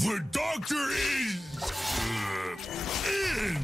The doctor is... Uh, in!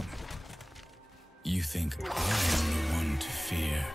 You think I am the one to fear?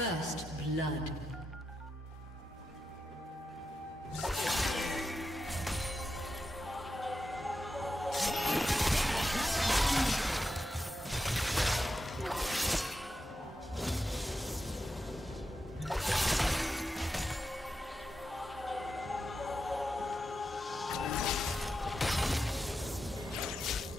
First blood.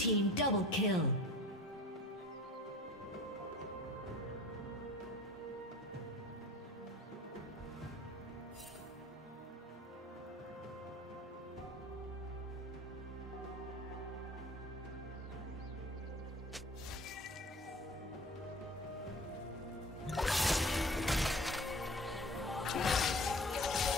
Team double kill.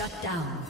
Shut down.